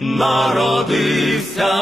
народився,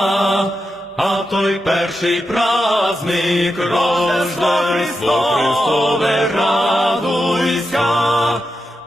а той перший праздник Рождество Христове, радуйся,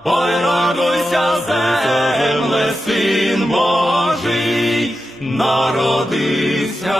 ой, радуйся, земле, син Божий, народився,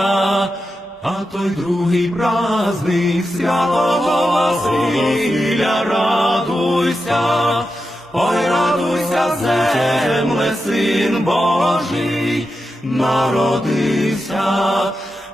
а той другий праздник святого Василя, радуйся, ой, радуйся, земле, син Божий, народився,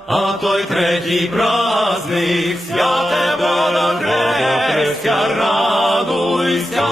а той третій праздник святе Водохрестя, радуйся,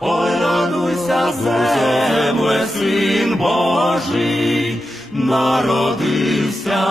ой, радуйся, земле, син Божий, народився,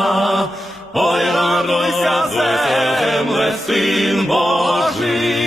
ой, радуйся, земле, син Божий,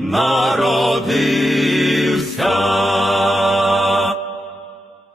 народився.